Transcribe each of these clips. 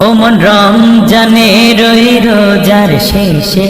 ওমন রমজানে রই রোজার শেষে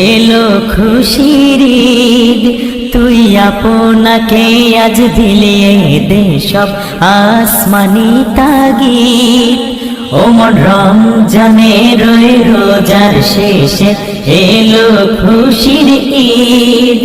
এলো খুশির তুই আপনাকে আজ দিলিয়ে দে সব আসমানি তাগিদ। ওমন রমজানে রই রোজার শেষে এলো খুশির ঈদ।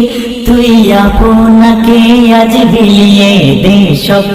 তুই আপনাকে আজ দিলিয়ে দে সব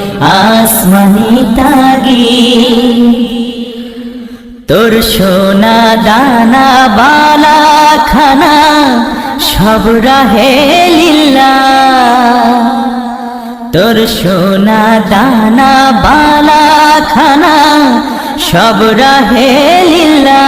আসমানি তাগিদ তোর সোনা দানা বালা খানা সব রাহে লীলা। তোর সোনা দানা বালা খানা সব রাহে লীলা।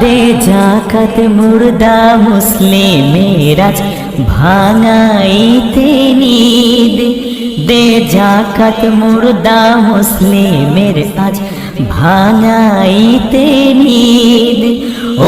দে জাকাত মুর্দা মুসলিমেরাজ ভাঙাইতে নিদ। দে জাকাত মুর্দা মুসলিমের আজ ভাঙাইতে নিদ।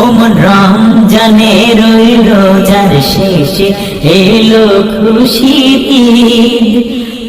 ওমন রমজানে রই রোজার শেষে এলো খুশি ঈদ।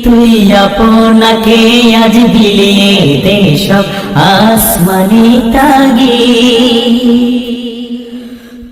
তুই আপনাকে আজ বিলিয়ে দে সব আসমানি তাগি।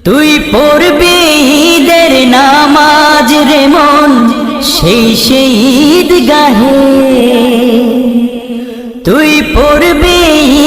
তুই পড়বি ঈদের নামাজ রে মন, সেই সেই ঈদ গাহে তুই পড়বি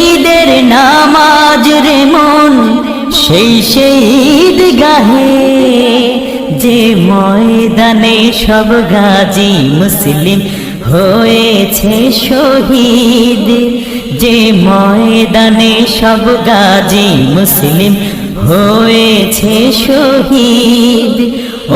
ঈদের নামাজ রে মন, সেই সেই ঈদ গাহে যে ময়দানে সব গাজী মুসলিম হয়েছে শহীদ, যে ময়দানে সব গাজী মুসলিম হয়েছে শহীদ।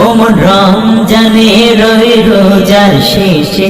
ওমন রমজানে রই রোজার শেষে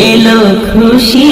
এলো খুশি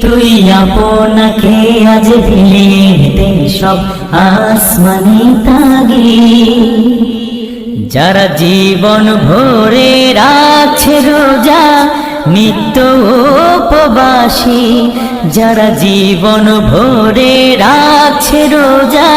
তুই আপনাকে আজ ভিলিয়ে দে সব আসমানি তাগি যারা জীবন ভরে রাখছে রোজা, নিত্য উপবাসী, যারা জীবন ভরে রাখছে রোজা,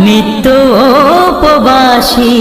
নিত্য উপবাসী,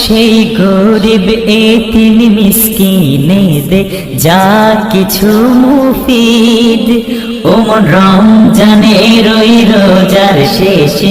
সেই গরিব এ তিনি মিসকিনে দে যা কিছু মুফিদ। ওমন রমজানে রই রোজার শেষে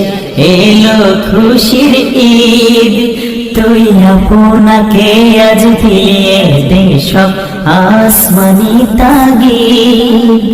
এলো খুশির ঈদ। তুই আপনাকে আজ ফিরিয়ে দে সব আসমানি তাগিদ।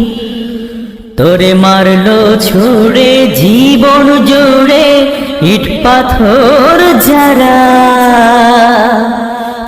তোরে মারলো ছুড়ে, জীবন জুড়ে ইট পাথর যারা।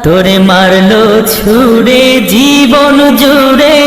তোরে মারলো ছুড়ে, জীবন জুড়ে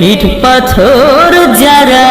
ইট পাথর যারা।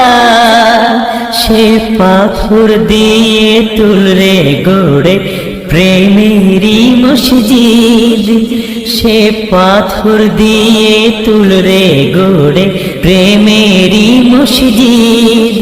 সে পাথর দিয়ে তুলরে গোড়ে প্রেমেরই মসজিদ, সে পাথর দিয়ে তুলরে গোড়ে প্রেমেরই মসজিদ।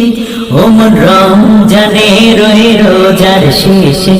ওমন রমজানে রয়ে রোজার শেষে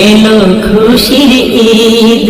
এলো খুশির ঈদ।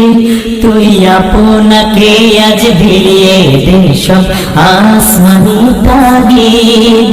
তুই আপনাকে আজ ভিড়িয়ে দে সব আসমানি তাগিদ।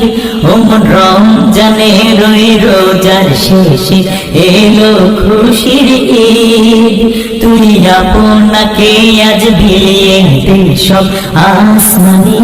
রমজানে রয়ে রোজার শেষে এলো খুশির ঈদ। তুই আপনাকে আজ দে সব আসমানি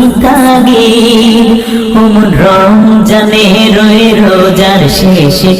ওমন রমজানে রয়ে রোজার শেষে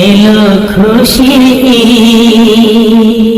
এলো খুশির ঈদ।